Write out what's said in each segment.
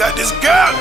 got this girl.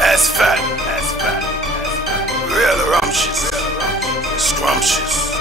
Ass fat. Real rumptious. Scrumptious.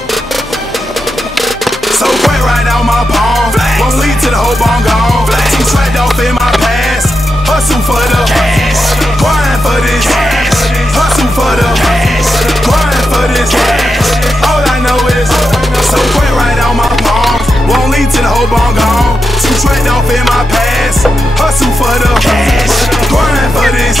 Hustle for the cash. Grind for this.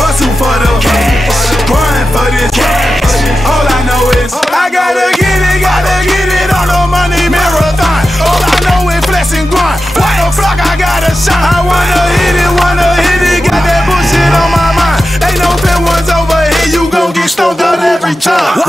Hustle for the cash. Grind for this. Cash. All I know is I gotta get it, gotta get it on the money marathon. All I know is flex and grind. What the fuck I gotta shine? I wanna hit it, wanna hit it. Got that bullshit on my mind. Ain't no fair ones over here. You gon' get stoned out every time.